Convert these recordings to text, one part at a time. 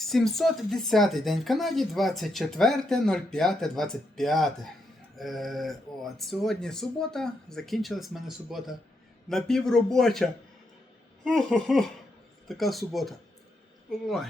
710 день в Канаді, 24.05.25. Е, от, сьогодні субота, закінчилась в мене субота. Напівробоча. Така субота. Ой.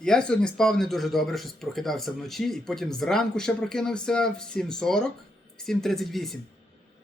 Я сьогодні спав не дуже добре, щось прокидався вночі, і потім зранку ще прокинувся в 7.40, в 7.38.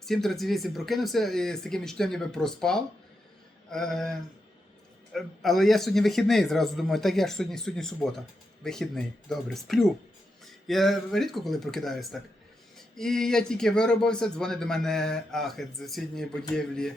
В 7.38 прокинувся і з таким відчуттям ніби проспав. Е, але я сьогодні вихідний, зразу думаю, так я ж сьогодні, сьогодні субота. Вихідний. Добре, сплю. Я рідко коли прокидаюсь так. І я тільки виробився, дзвонить до мене Ахет з сусідньої будівлі.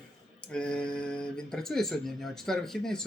Е, він працює сьогодні, в нього четвер вихідний,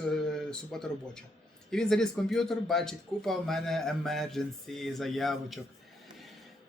субота робоча. І він заліз в комп'ютер, бачить, купа в мене emergency заявочок.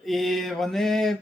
І вони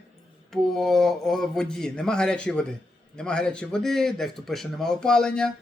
по воді. Нема гарячої води. Нема гарячої води, дехто пише, нема опалення.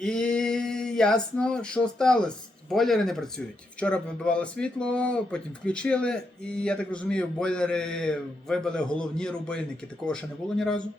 І ясно, що сталося. Бойлери не працюють. Вчора вибивало світло, потім включили, і я так розумію, бойлери вибили головні рубильники. Такого ще не було ні разу.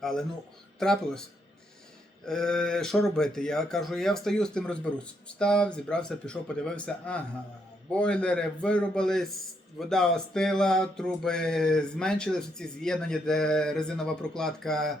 Але ну, трапилось. Е, що робити? Я кажу, я встаю з тим розберусь. Встав, зібрався, пішов, подивився. Ага, бойлери вирубались, вода остила, труби зменшилися, ці з'єднання, де резинова прокладка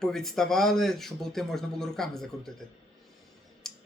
повідставали, щоб болти можна було руками закрутити.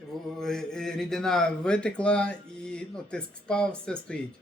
Е, Рідина витекла і ну, тиск впав, все стоїть.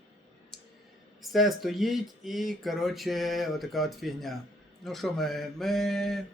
Все стоїть і, коротше, отака от фігня. Ну що ми? Ми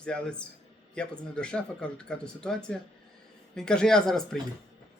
взялись. Я подзвонив до шефа, кажу, така то ситуація. Він каже, я зараз приїду.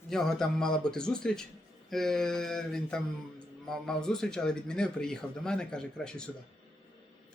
В нього там мала бути зустріч. Е, він там мав зустріч, але відмінив, приїхав до мене, каже, краще сюди.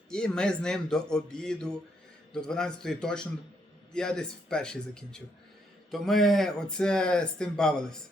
І ми з ним до обіду, до 12-ї точно, я десь в першій закінчив. То ми оце з тим бавились.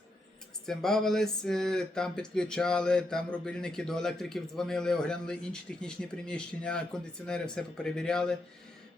З цим бавились, е, там підключали, там рубильники до електриків дзвонили, оглянули інші технічні приміщення, кондиціонери все поперевіряли,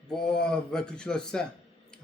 бо виключилось все.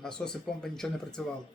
Насоси помпи нічого не працювало.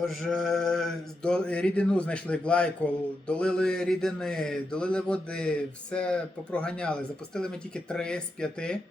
Тож е, рідину знайшли глайкол, долили рідини, долили води, все попроганяли. Запустили ми тільки 3 з 5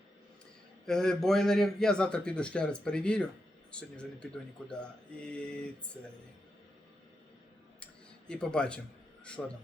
е, бойлерів. Я завтра піду ще раз перевірю. Сьогодні вже не піду нікуди. І це. І побачимо, що там.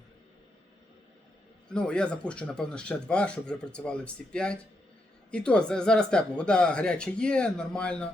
Ну, я запущу, напевно, ще два, щоб вже працювали всі 5. І то зараз тепло. Вода гаряча є, нормально.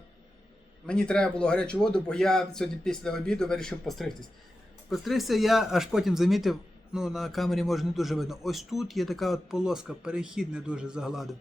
Мені треба було гарячу воду, бо я сьогодні після обіду вирішив постригтись. Постригся я аж потім замітив, ну на камері може не дуже видно. Ось тут є така от полоска, перехід не дуже загладив.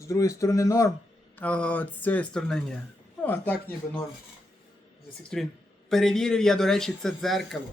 З другої сторони норм, а з цієї сторони ні. Ну, а так ніби норм. Перевірив я, до речі, це дзеркало.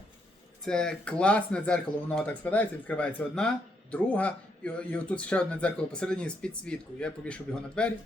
Це класне дзеркало, воно так складається, відкривається одна, друга, і, і отут ще одне дзеркало посередині з підсвіткою. Я повішав його на двері.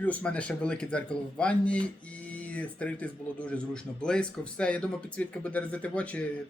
Плюс в мене ще велике дзеркало в ванні, і стригтись було дуже зручно, близько, все. Я думаю, підсвітка буде резати в очі,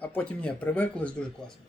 а потім ні, привиклось дуже класно.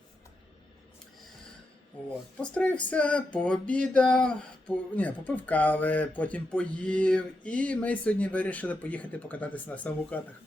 От. Постригся, пообідав, по, ні, попив кави, потім поїв. І ми сьогодні вирішили поїхати покататися на самокатах.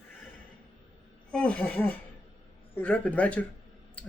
Ого. Уже під вечір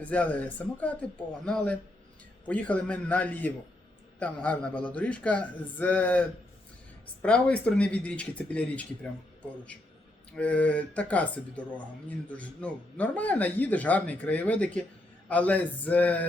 взяли самокати, погнали. Поїхали ми наліво. Там гарна була доріжка. З, з правої сторони від річки, це біля річки прямо поруч. Е, така собі дорога. Мені не дуже, ну, нормально, їдеш, гарні краєвидики. Але з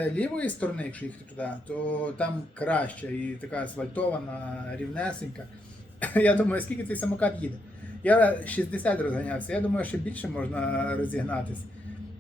лівої сторони, якщо їхати туди, то там краще і така асфальтована, рівнесенька. Я думаю, скільки цей самокат їде. Я 60 розганявся, я думаю, що більше можна розігнатись.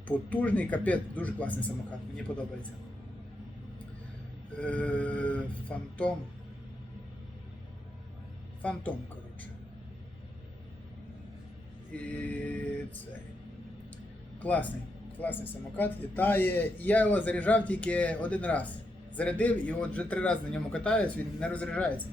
Потужний капець, дуже класний самокат, мені подобається. Е, Фантом. Фантом, коротше. І цей. Класний. Класний самокат, літає. Я його заряджав тільки один раз. Зарядив і от вже три рази на ньому катаюсь, він не розряджається.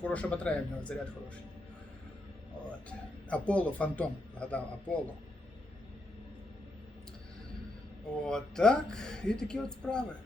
Хороша батарея в нього, заряд хороший. От. Аполло, Фантом, гадав, Аполло. От так. І такі от справи.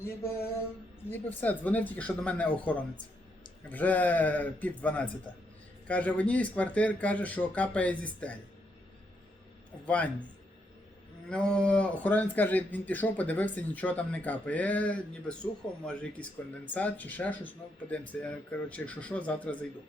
Ніби, ніби все. Дзвонив тільки що до мене охоронець. Вже пів дванадцята. Каже, в одній з квартир каже, що капає зі стелі. В ванні. Ну, охоронець каже, він пішов, подивився, нічого там не капає. Ніби сухо, може якийсь конденсат чи ще щось. Ну, подивимося. Я, коротше, якщо що, завтра зайду.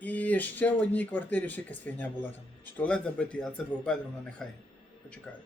І ще в одній квартирі ще якась фігня була там. Чи туалет забитий, а це двохбедрумна, нехай. Почекають.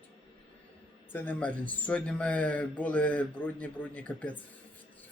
Це не медленність. Сьогодні ми були брудні, брудні капець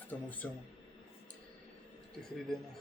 в тому всьому. Тих рідинах.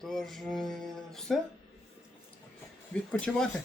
Тож, е, все. Відпочивати.